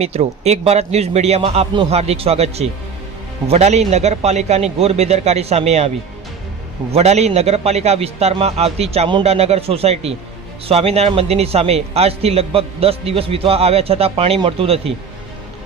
મિત્રો, એક ભારત ન્યૂઝ મીડિયામાં આપનું હાર્દિક સ્વાગત છે. વડાલી નગરપાલિકાની ઘોર બેદરકારી સામે આવી. વડાલી નગરપાલિકા વિસ્તારમાં આવતી ચામુંડાનગર સોસાયટી સ્વામિનારાયણ મંદિરની સામે આજથી લગભગ દસ દિવસ વીતવા આવ્યા છતાં પાણી મળતું નથી,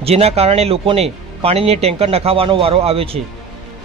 જેના કારણે લોકોને પાણીની ટેન્કર નખાવવાનો વારો આવ્યો છે.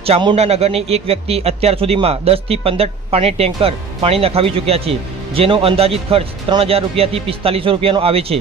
ચામુંડાનગરની એક વ્યક્તિ અત્યાર સુધીમાં દસથી પંદર પાણી ટેન્કર પાણી નખાવી ચૂક્યા છે, જેનો અંદાજિત ખર્ચ ત્રણ હજાર રૂપિયાથી પિસ્તાલીસો રૂપિયાનો આવે છે.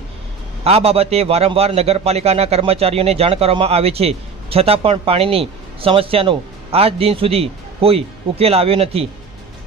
આ બાબતે વારંવાર નગરપાલિકાના કર્મચારીઓને જાણ કરવામાં આવે છે. છતાં પણ પાણીની સમસ્યાનો આજ દિન સુધી કોઈ ઉકેલ આવ્યો નથી.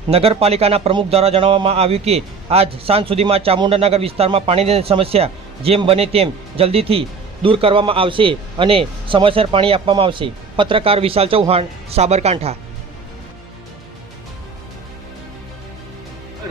નગરપાલિકાના પ્રમુખ દ્વારા જણાવવામાં આવ્યું કે આજ સાંજ સુધીમાં ચામુંડાનગર વિસ્તારમાં પાણીની સમસ્યા જેમ બને તેમ જલ્દીથી દૂર કરવામાં આવશે અને સમયસર પાણી આપવામાં આવશે. પત્રકાર વિશાલ ચૌહાણ સાબરકાંઠા.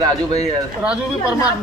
રાજુભાઈ રાજુભાઈ પરમાર.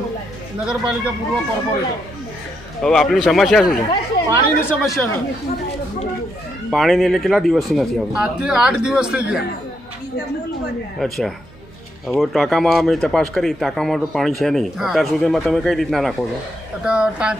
નગરપાલિકા પૂર્વ કોર્પોરેટર. હવે આપની સમસ્યા શું છે? પાણીની સમસ્યા છે. પાણીની એટલે કેટલા દિવસથી નથી આવતું? આજથી આઠ દિવસ થઈ ગયા. અચ્છા. હવે ટાંકામાં અમે તપાસ કરી ટાંકામાં તો પાણી છે નહીં. અત્યાર સુધીમાં તમે કઈ રીતના નાખો છો?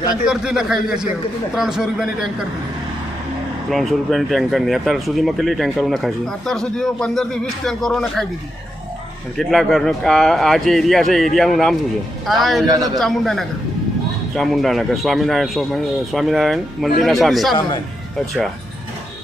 ટેન્કરથી નખાઈએ છીએ ત્રણસો રૂપિયાની ટેન્કરથી. ત્રણસો રૂપિયાની ટેન્કરની. અત્યાર સુધીમાં કેટલી ટેન્કરો નખાશે અત્યાર સુધી પંદરથી વીસ ટેન્કરો નખાઈ દીધી. કેટલા ઘરનો? આ આ જે એરિયા છે એરિયાનું નામ શું છે? આ એરિયાનો ચામુંડાનગર. ચામુંડાનગર. સ્વામિનારાયણ સ્વામી- સ્વામિનારાયણ મંદિરના સામે? સામે. અચ્છા.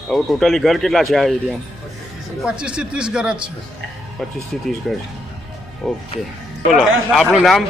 હવે ટોટલી ઘર કેટલા છે આ એરિયામાં? પચીસથી ત્રીસ ઘર જ છે. પચીસથી ત્રીસ ઘર. ઓકે. બોલો આપણું નામ?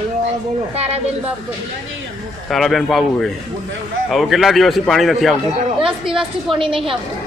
તારાબેન પાવું હવે કેટલા દિવસથી પાણી નથી આવતું? દસ દિવસથી પાણી નહીં આવતું.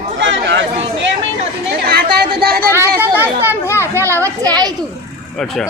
વચ્ચે આવી તું. અચ્છા.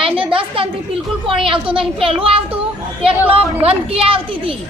આને દસથી બિલકુલ પાણી આવતું નહીં પહેલું આવતું એટલો ગંદકી આવતી હતી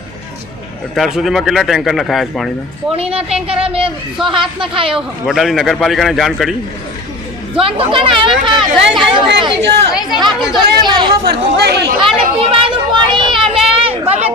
અત્યાર સુધીમાં કેટલા ટેન્કર નખાયા છે પાણીના? પાણીના ટેન્કર અમે સો હાથ નખાયો વડાલી નગરપાલિકાને જાણ કરી? જોન પાણી અમે બબે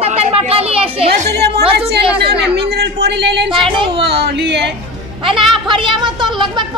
અને આ ફરિયામાં તો લગભગ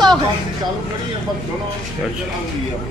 આવતો